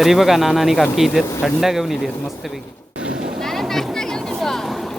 तरी बघा नाना आणि काकी इथे थंड घेऊन येते मस्तपैकी.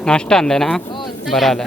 नाश्ता आणलाय ना? बरं आलं.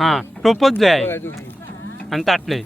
हां टोपच जे आहे आणि ताटले.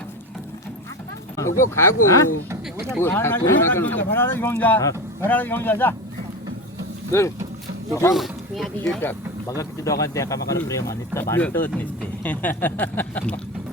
आधी आहे. बघा किती दोघांचे एकामेकाला प्रेम आणि इतकं भांडतच नसते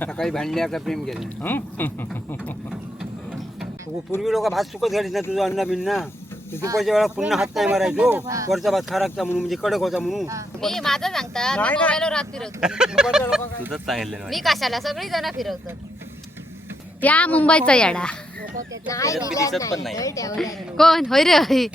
सकाळी भांडले आता प्रेम केलं? पूर्वी लोक भात सुकत घालीत ना तुझं अन्न बिन्न. तू दुपारच्या वेळा पुन्हा हात नाही मारायचो. वरचा भात खाराकचा म्हणून म्हणजे कडक होता म्हणून. मी माझं सांगतात मी मोबाईलवर रात फिरवतो. दुपारच्या लोकांना तुझंच सांगितलं मी कशाला? सगळी जण फिरवतात. त्या मुंबईचा याडा. दिसत पण नाही. कोण? होय रे. होय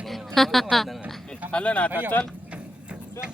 आलं ना आता चल जयची काकाचा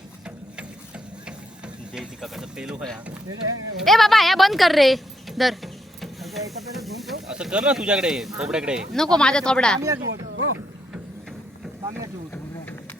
पेलो काय ए बाबा या बंद कर रे. दर असं कर ना तुझ्याकडे खोबड्याकडे नको माझा थोबडा.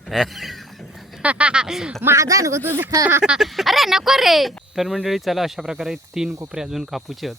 माझा नको तुझा. अरे नको रे. तर मंडळी चला अशा प्रकारे तीन कोपरे अजून कापूचे आहेत.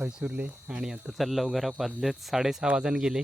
हैसूरले आणि आता चाललं घरात वाजलेत साडेसहा वाजून गेले.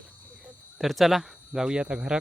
तर चला जाऊया आता घरात.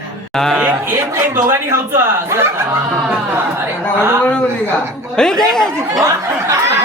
दोघांनी खाऊचो हे काय आहे?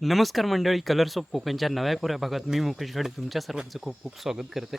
नमस्कार मंडळी कलर्स ऑफ कोकणच्या नव्या कोऱ्या भागात मी मुकेश घडे तुमच्या सर्वांचं खूप खूप स्वागत करते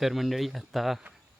तर मंडळी आता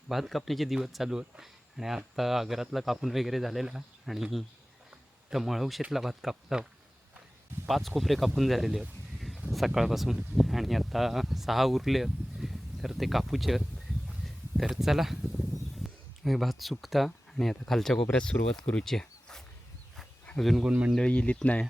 भात कापणीचे दिवस चालू आहेत आणि आता घरातला कापून वगैरे झालेला. आणि तर मळवशेतला भात कापता पाच कोपरे कापून झालेले आहेत सकाळपासून. आणि आता सहा उरले आहेत. तर ते कापूचे आहेत. तर चला. भात सुकता आणि आता खालच्या कोपऱ्यात सुरुवात करूची आहे. अजून कोण मंडळी इलीत नाही.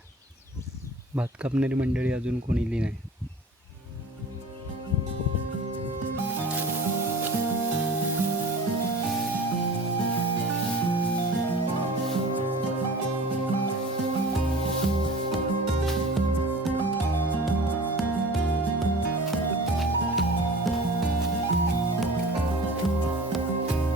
भात कापणारी मंडळी अजून कोण इली नाही.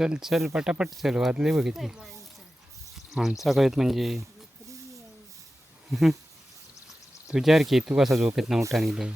चल चल पटापट चल वाजले बघितले माणसा कळत म्हणजे. तुझ्यावर की तू कसा झोपेत ना उठा निघलं?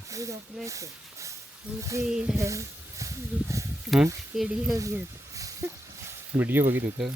व्हिडिओ बघित होतं?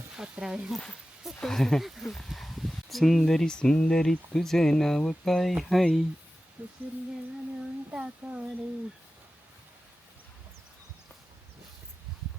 सुंदरी सुंदरी तुझं नाव काय हाय?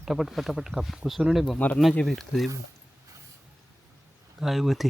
पटापट पटापट काप. कुसुरडे बघ मरणाचे फिरतो बघ काय होते.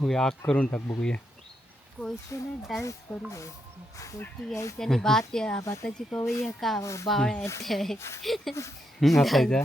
बघूया आग करून टाक बघूया. कोयतीने डान्स करू कोयती घ्यायची आणि भात या- भाताची कवळी का बावळ्या असायचा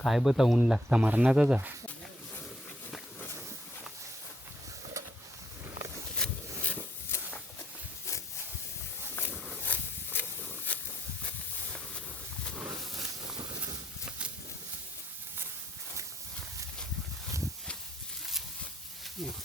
काय? बता ऊन लागता मरणाचा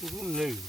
कुठून येईल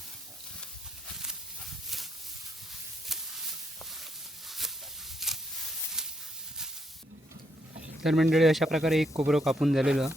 तर मंडळी अशा प्रकारे एक कोपरं कापून झालेलं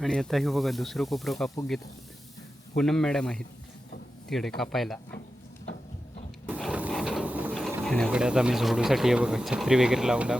आणि आता हे बघा दुसरं कोपरं कापू घेतात पूनम मॅडम आहेत तिकडे कापायला. आणि आता मी झोडूसाठी हे बघा छत्री वगैरे लावला.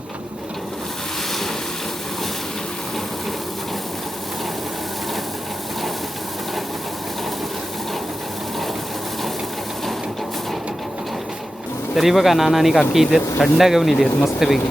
तरी बघा नाना आणि काकी इथे थंड घेऊन येते मस्तपैकी.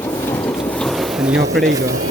आणि इकडे.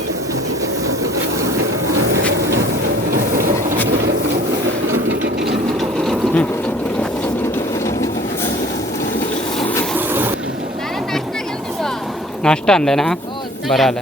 नाना नाश्ता आणलाय ना? बरं आलं.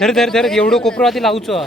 धर धर धर एवढं कोपरं आधी लावचं.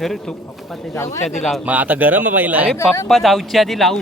धर तू. पप्पा ते जाऊच्या आधी लाव. मग आता गरम आहे पहिला. अरे पप्पा जाऊच्या आधी लावू.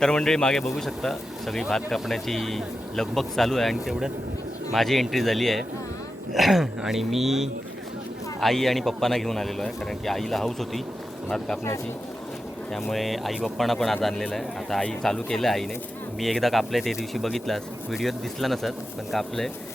तर मंडळी मागे बघू शकता सगळी भात कापण्याची लगबग चालू आहे आणि तेवढ्यात माझी एंट्री झाली आहे. आणि मी आई आणि पप्पांना घेऊन आलेलो आहे कारण की आईला हाऊस होती भात कापण्याची. त्यामुळे आई पप्पांना पण आज आणलेलं आहे. आता आई चालू केलं आहे आईने. मी एकदा कापलं आहे ते दिवशी बघितलास व्हिडिओत दिसला नसत पण कापलं आहे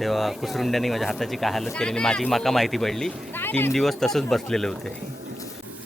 तेव्हा कुसरुंड्याने माझ्या हाताची काय हालत केली आणि माझी माका माहिती पडली. तीन दिवस तसंच बसलेले होते.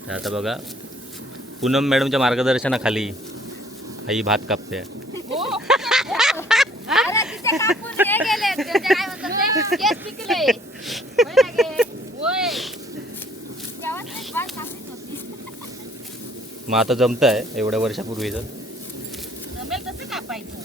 तर आता बघा पूनम मॅडमच्या मार्गदर्शनाखाली आई भात कापते. हे. मग आता जमत आहे एवढ्या वर्षापूर्वीचं? जमेल तसं कापायचं.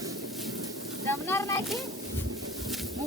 जमणार नाही की?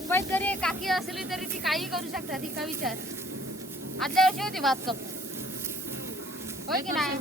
मुंबईत जरी काकी असली तरी ती काही करू शकता ती का विचार? आदल्या वर्षी होती भात कप होय की नाही?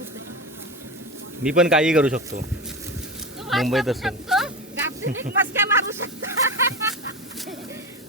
मी पण काही करू शकतो. तू मुंबईत असून. मस्क्या मारू शकता.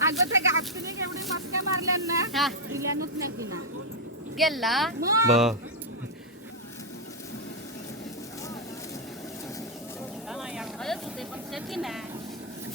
अगं त्या गाबठीने एवढी मस्क्या मारल्या ना दिल्यानच नाही तिला गेला मग?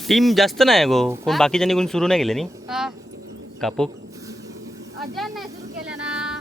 टीम जास्त नाही आहे गो. कोण बाकीच्या निघून सुरू नाही गेले नी? कापूक. नाही सुरू ना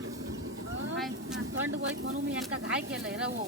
थंड होईत म्हणून मी यांका घाय केलंय रवो.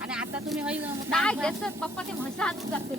आणि आता तुम्ही होई नाही त्याचं पप्पा ते म्हैसा हात. जातले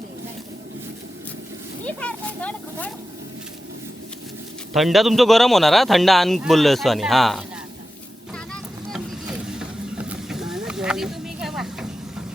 थंड तुमचं गरम होणार हा? थंड आण बोललो असतो आणि हा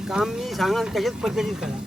काम मी सांगा त्याच्याच पद्धतीत करा.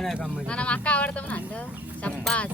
नाही काम म्हणजे नाना माका आवडतं म्हणलं शब्बास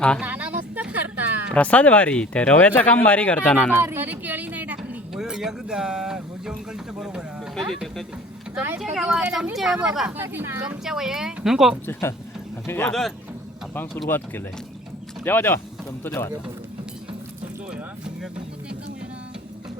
हा नाना मस्त करता. प्रसाद भारी. ते रव्याचं काम भारी करता नाना तरी केळी नाही टाकली. होय, एकदा. हो, जेवण करीत तर बरोबर आहे. चमचे घ्यावा चमचे बघा. चमचे वय नको. आपण सुरुवात केलंय. देवा देवा. जमतो देवा.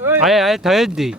आहे आहे थंयच दी.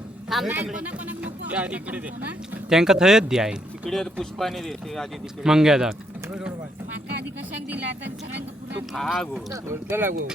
त्यांका थंयच दी आहे. तिकडे पुष्पाने आधी तिकडे. दिला तर सगळ्यांना तू पुन्हा खा गो चला गो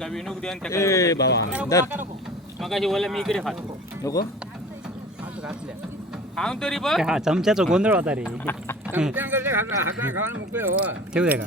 आणि ए बाबा धर. बोला मी इकडे खातो. नको? खाऊन तरी बघ. हा चमच्याचा गोंधळ होता रे. हो. ठेवू दे का?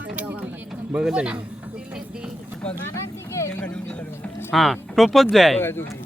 बघत आहे. हा टोपच जाय बघा तुम्ही.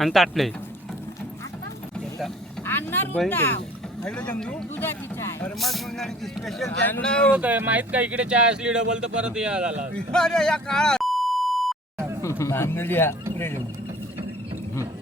आणि ताटले होत आहे माहीत का इकडे चाय असली डबल तर परत या झाला आहे.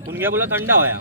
तुम्ही घ्या बोला थंड होया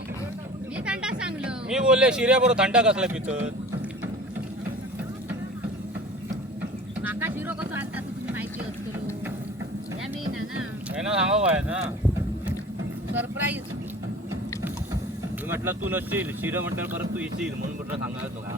मी थंडा सांगलो मी बोलले शिर्या बरोबर थंडा कसला पितत माका शिरो कसो आणता तुम्ही माहिती असतो या मी ना ना यांना सांगावं ना. सरप्राईज. मी म्हटलं तू नसशील शिरं म्हटलं परत तू येशील म्हणून म्हटलं सांगायला का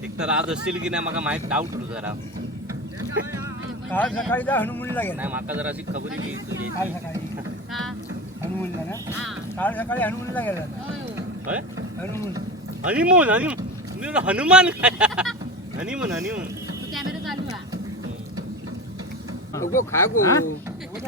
एक तर आज असशील की नाही मला माहीत डाऊट होतो जरा. काल सकाळी जा हनुमूनला गेला. नाही माका जरा अशी खबरी की तू काल यायची. सकाळी. हा. हनुमूनला ना? हा. काल सकाळी हनुमूनला गेला. होय? हनुमून हनीमून. हनीमून हनुमान काय? हनीमून कॅमेरा चालू आहे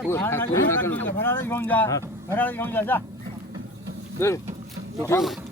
घराला घेऊन जा घराला घेऊन जा. जा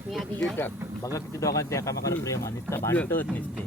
मी आधी आहे. बघा किती दोघांचे एकामेकाला प्रेम आणि भांडतच नसते.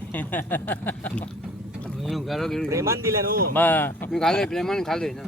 प्रेमान दिल्या नो मग मी खाल्लंय प्रेमाने खाल्लंय ना.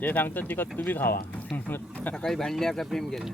ते सांगतात ते का तुम्ही खावा. सकाळी भांडल्या का प्रेम केलं?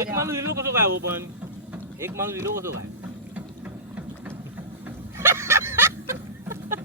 एक माणूस दिलो कसं काय हो पण? एक माणूस दिलो कसं काय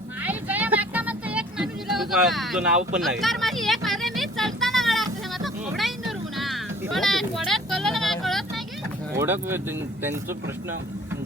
नाही, गया मागता म्हणतो एक माणूस दिलं तू? तुझं नाव पण नाही. अक्कार माझी एक माझे मी चलताना गाड्या असते मग तो घोडा इंदरू ना कोणात कोणात कळलं काय कळत नाही की ओळख त्यां- त्यांचं प्रश्न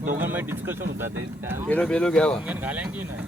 दोघांमध्ये डिस्कशन होता ते बेलो बेलो घ्यावा घालायची नाही.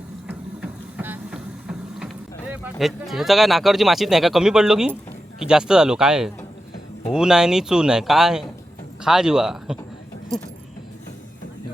हे. ह्याचं काय नाकावरची माशीच नाही का? कमी पडलो की? की जास्त झालो? काय? होऊ नाही आणि चू नाही. काय? खा जीवा.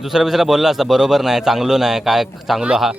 दुसरा बिसरा बोलला असता बरोबर नाही चांगलो नाही काय चांगलो हा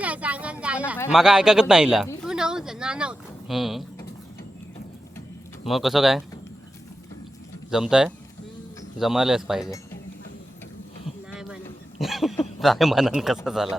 माका ऐकत नाही हिला. तू नव्हतं ना नव्हतं हम्म. मग कसं काय? जमताय? जमायलाच पाहिजे. नाही म्हणून काय म्हणन कसा झाला?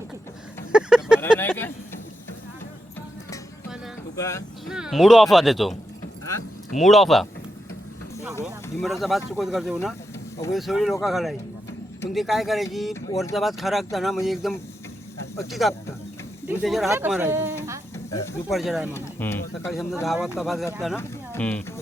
तू मूड ऑफ आहे त्याचो मूड ऑफ आहे हिमराचा भात सुकत करतो ना? अगोदर सगळी लोक घालायची पण ते काय करायची? वरचा भात खराकता ना म्हणजे एकदम अति कापता त्याच्यावर हात मारायचे. दुपारच्या टायमाला. सकाळी समजा दहा वाजता भात घातला ना.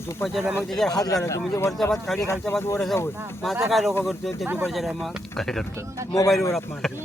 दुपारच्या टायमाला त्याच्यावर हात घालायचे. म्हणजे वरचा भात खाली खालचा भात वर असा होईल मग आता काय लोक करतो त्या दुपारच्या टायमाला? काय करतो मोबाईलवर हात मारतो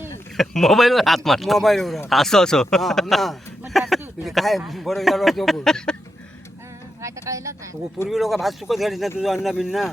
मोबाईलवर हात मारतो मोबाईलवर असं असो. हा ना. म्हणजे काय बरं झालं पूर्वी लोक भात सुकत घालीत ना तुझं अन्न बिन्ना.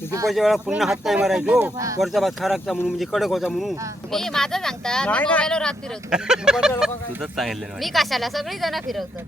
ते दुपारच्या वेळा पुन्हा हात नाही मारायचो. वरचा भात खराकचा म्हणून म्हणजे कडक होता म्हणून. मी माझं सांगतात मी मोबाईलवर रात फिरवतो. दुपारच्या लोक तुझंच सांगितलं मी कशाला? सगळी जण फिरवतात.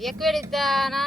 एक वेळ इथं ना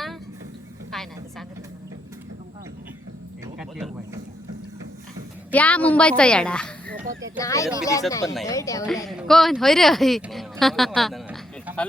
काय नाही ते सांगत या मुंबईचा याडा. दिसत पण नाही. कोण? होय रे होय.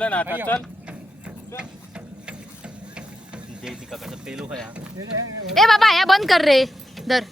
ना आता चल जयची काकाचा पेलो खया ए बाबा या बंद कर रे. दर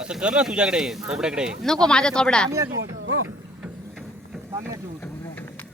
असं कर ना तुझ्याकडे खोबड्याकडे नको माझा थोबडा.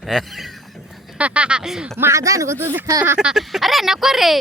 माझा नको तुझा. अरे नको रे.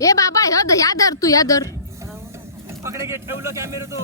ए बाबा ह्या धर या धर तू या धर. ठेवलं कॅमेरा तो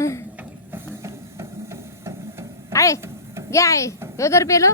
आहे घ्या आहे ह्यो धर पेलो.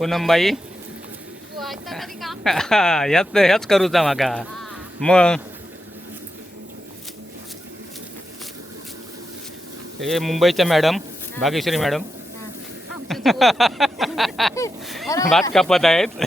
पूनमबाई. ह्याच ह्याच करूचा माका. मग. हे मुंबईच्या मॅडम भाग्यश्री मॅडम. भात कापत आहेत.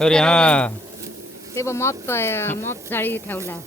अरे. हा. हे बघ मॉप मॉप जाळी ठेवला.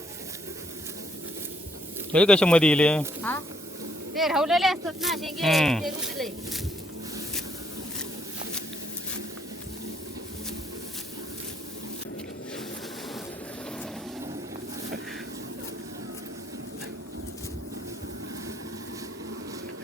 हे कशा मध्ये येईल हा? ते रावलेले असतात ना शेंगे हम्म. ते रुजले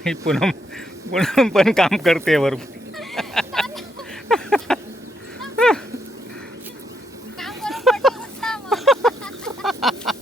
ही पूनम पूनम पण काम करते वर काम करून पडली उठला मग.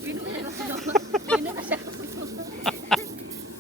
विनू विनू कशा-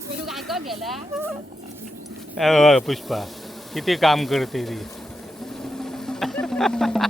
विनू काय का गेला अ, पुष्पा किती काम करते ती.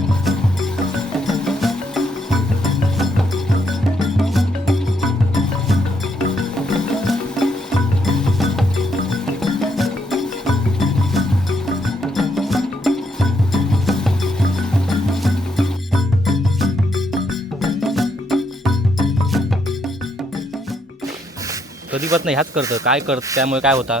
कधीपासून ह्याच करतं. काय करत त्यामुळे काय होता?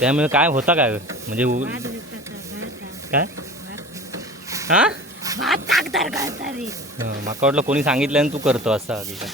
त्यामुळे काय होता काय? म्हणजे काय? हा? माका वाटलं कोणी सांगितलं आणि तू करतो असं की काय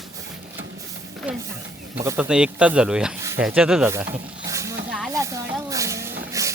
मग आतापासून एक तास झालो. या ह्याच्यातच आता.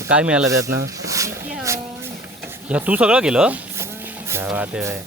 काय मिळालं त्यातनं? ह्या तू सगळं केलं? आहे.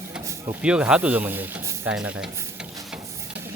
उपयोग हा तुझं म्हणजे. काय ना काय.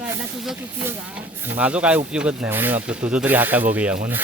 काढला तुझाच उपयोग हा माझं काय उपयोगच नाही म्हणून आपलं तुझं तरी हा काय बघूया म्हणून.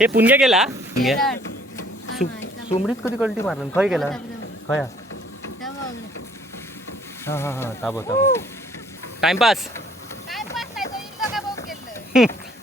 हे पुणग्या गेला? पुणग्या सुमडीत कधी कल्टी मारलं? खय गेला? खया. हां हां हां. ताबो ताबो टाइमपास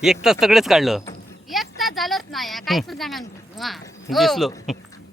एक तास सगळेच काढलं. एक तास झालंच नाही हा. काय पण सांगा. दिसलो.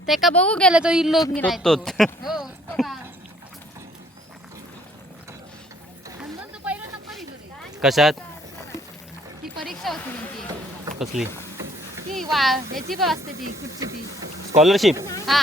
ते का बघू गेलं तो इल्लो. तोच हो तो का. नंदन तो पहिला नंबर इल्लो रे. कशात? ती परीक्षा होती त्यांची. कसली? ती वा ह्याची पण असते ती कुठची ती. स्कॉलरशिप हा.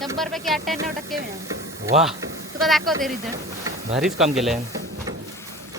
शंभर पैकी अठ्ठ्याण्णव टक्के मिळाले. वा. तुला दाखवते रिझल्ट भारीच काम केलंय.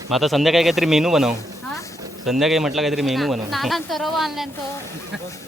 मग आता संध्याकाळी काहीतरी मेनू बनव. हा? संध्याकाळी म्हटलं काहीतरी मेनू बनव. नानांचा रवा आणलाय तो.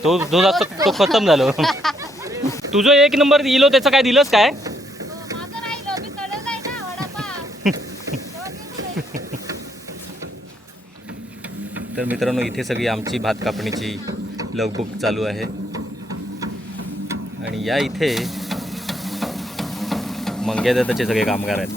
तो तो जास्त तो खतम झालो. तुझं एक नंबर इलो त्याचं काय दिलंस काय तो माझं राहिलं मी कळलं नाही ना वडापाव तेव्हा मी नाही. तर मित्रांनो इथे सगळी आमची भात कापणीची लगबुक चालू आहे. आणि या इथे मंग्यादाताचे सगळे कामगार आहेत.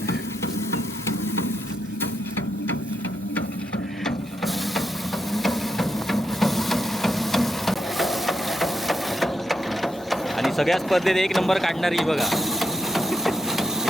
आणि सगळ्या स्पर्धेत एक नंबर काढणारी बघा.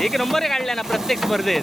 एक नंबर काढला ना प्रत्येक स्पर्धेत.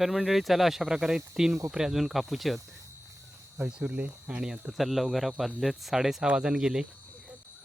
तर मंडळी चला अशा प्रकारे तीन कोपरे अजून कापूचे आहेत. हैसूरले आणि आता चाललं घरात वाजलेत साडेसहा वाजून गेले.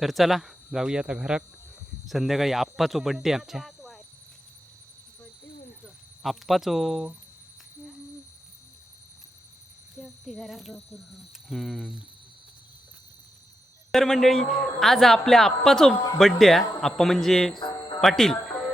तर चला जाऊया आता घरात. संध्याकाळी आप्पाचो बड्डे आमच्या. आप्पाचो. तर मंडळी आज आपल्या आप्पाचो बड्डे आहे. आप्पा म्हणजे पाटील.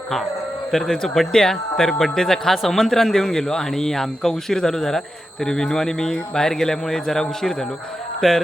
हां. तर त्यांचं बड्डे आहे. तर बड्डेचं खास आमंत्रण देऊन गेलो आणि आमका उशीर झालो जरा. तरी विनू आणि मी बाहेर गेल्यामुळे जरा उशीर झालो. तर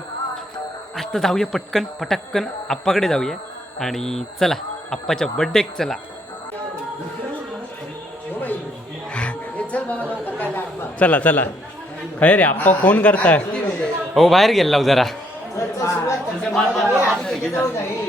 आता जाऊया पटकन पटक्कन आप्पाकडे जाऊया. आणि चला आप्पाच्या बड्डेक चला. चला चला. काय रे आप्पा फोन करताय? हो बाहेर गेला जरा.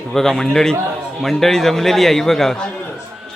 बघा मंडळी मंडळी जमलेली आहे बघा.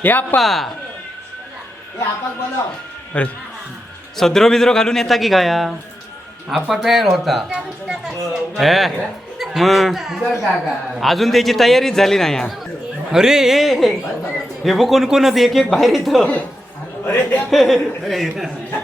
हे आप्पा अरे सदरो बिद्रो घालून येता की काय? आपा तयार होता हे मग अजून त्याची तयारीच झाली नाही हा. अरे हे हे. हे बघ कोण कोण एक एक बाहेर येतो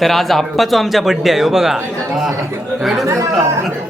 तर आज आप्पाचो आमच्या बड्डे आहे हो बघा.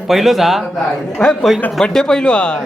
पहिलोच हा? पहिलो बड्डे पहिलो हा.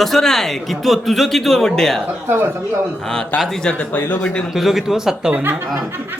तसं नाही किती तुझं किती बड्डे हा? ताच विचारते पहिलं बड्डे तुझं किती हो सत्तावन्न.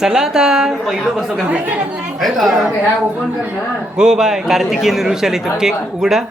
चला आता. पहिलं कसं काय हो बाय. कार्तिकीय ऋषाल इथं. केक उघडा.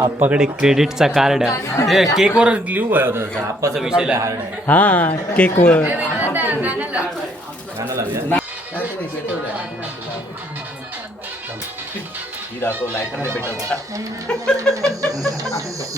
आप्पाकडे क्रेडिटचा कार्ड आहे. केकवर लिहू? आप्पाचा विषय हार्ड आहे. हा केकवर.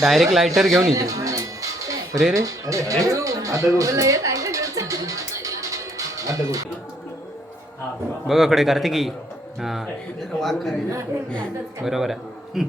डायरेक्ट लायटर घेऊन येते अरे रे बघकडे कार्तिकी. हा. बरोबर आहे.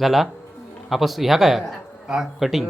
झाला? आपण ह्या काय? कटिंग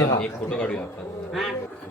हा एक फोटो काढूया आपण.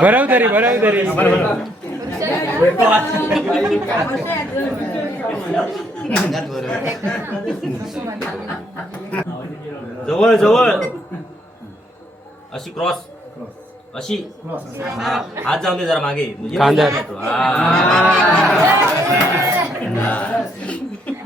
बरोबर तरी बरोबर तरी. जवळ जवळ. अशी क्रॉस अशी. हात जाऊन दे जरा मागे. म्हणजे.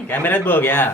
कॅमेऱ्यात बघ या.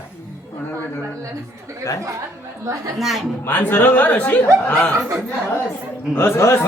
काय? मान सरळ कर अशी? हा. हस हस.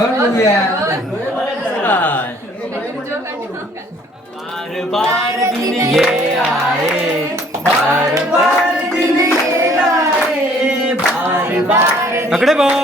बार बार दिन ये आए बार बार दिन ये आए बार बार अकडे बघ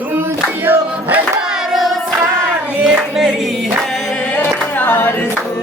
तुम जियो हज़ारों साल ये मेरी है आरज़ू।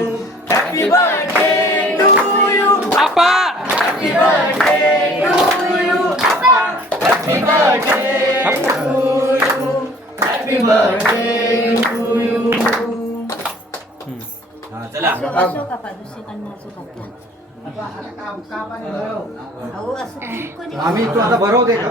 आम्ही तो आता का?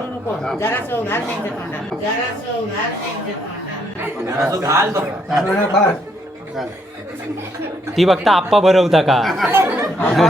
घाल ती बघता आप्पा भरवता का?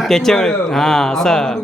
त्याच्या वेळ हा असं.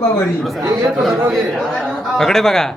अकडे बघा.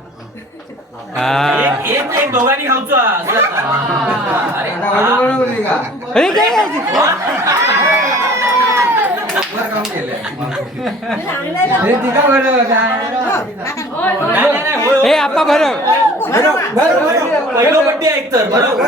एक एक एक दोघांनी खाऊचो असं अरे अरे काय काय? नाही नाही नाही होय, होय. ए आप्पा भरव. पहिलं बड्डे तर बरोबर?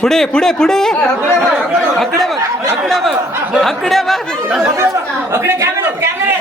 पुढे पुढे पुढे. अकडे बघ कॅमेरा कॅमेरा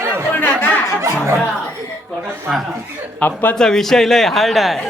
आप्पाचा विषय लय हार्ड आहे.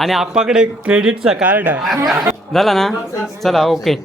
आणि आप्पाकडे क्रेडिटचा कार्ड आहे. झाला ना? चला ओके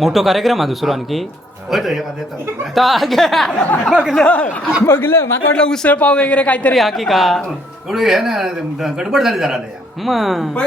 मोठो कार्यक्रम हा दुसरो आणखी. होय तो एखाद्याचा. ता- बघलं बघलं. माका वाटलं उसळ पाव वगैरे काहीतरी हा की का? हे ना गडबड झाली जरा लय. मग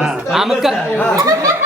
हा. आमका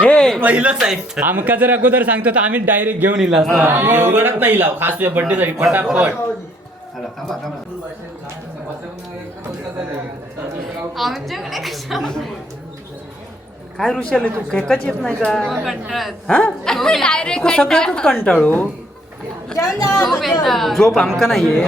हे. पहिलंच आहे. आमका जर अगोदर सांगतो तर आम्ही डायरेक्ट घेऊन येईल असता. उघडत नाही लाव. खास तुझ्या बड्डे साठी. पटापट. चला, थांबा थांबा. आमच्याकडे कशा काय ऋषाले तू घेताच येत नाही का? हा? तू सगळ्यातच कंटाळू. झोप आमका नाहीये.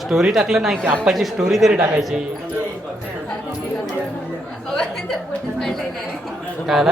स्टोरी टाकलं नाही की आप्पाची स्टोरी तरी टाकायची. काय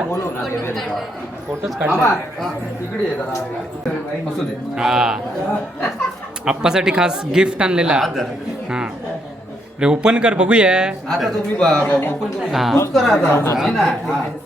फोटोच काढला. हा. आप्पासाठी खास गिफ्ट आणलेला. हा. रे ओपन कर बघूया. आता तुम्ही ओपन हा. करा आता.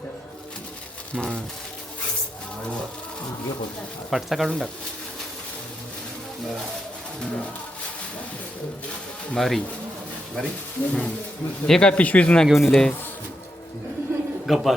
पटचा काढून टाक. भारी. हे काय पिशवीच ना घेऊन इले? गप्पा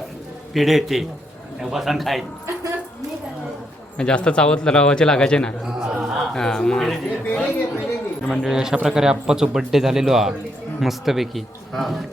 पेढे ते बसान खाय. जास्त चावत लावायचे लागायचे ना. हा. मग. मंडळी अशा प्रकारे आप्पाचो बड्डे झालेलो हा मस्तपैकी.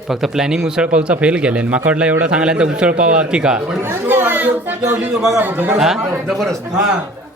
फक्त प्लॅनिंग उसळ पावचा फेल गेले माका वाटलं एवढं सांगल्यानंतर उसळ पाव की का.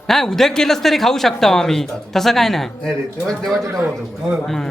नाही उद्या केलंच तरी खाऊ शकतो आम्ही तसं काय नाही नाही रे, तेव्हा- तेव्हाच्या तेव्हा होतं. होय. हम्म.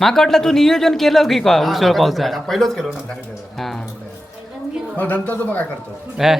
माका वाटलं तू नियोजन केलं की का उसळ पावचा पहिलंच केलं ना सांगितलं मग नंतर तो मग काय करतो हे.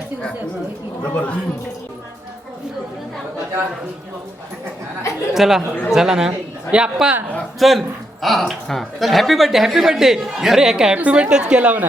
चला चला ना? ए आप्पा चल. हा. हा. हा हॅपी बर्थडे हॅपी बर्थडे अरे एका हॅपी बर्थडेच केला ना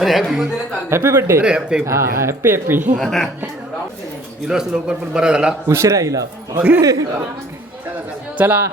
अरे हॅपी बर्थडे अरे, happy हा birthday. हॅपी हॅपी इलो असं लवकर पण बरा झाला. उशिरा येईल चला.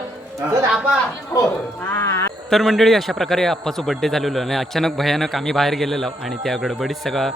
तर मंडळी अशा प्रकारे आप्पाचं बड्डे झालेलो आणि अचानक भयानक आम्ही बाहेर गेलेलो आणि त्या गडबडीत सगळा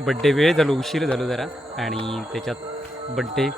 बड्डे वेळ झालो उशीर झालो जरा. आणि त्याच्यात बड्डे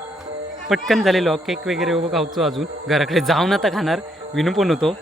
पटकन झालेलो केक वगैरे उभं खावतो अजून. घराकडे जाऊन आता खाणार. विनू पण होतो.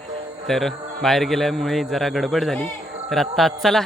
तर बाहेर गेल्यामुळे जरा गडबड झाली. तर आत्ता चला.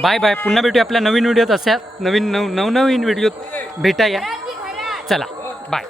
बाय बाय पुन्हा भेटूया आपल्या नवीन व्हिडिओत. अशा नवीन नव नवनवीन व्हिडिओत भेटाया. चला. Bye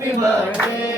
Happy birthday.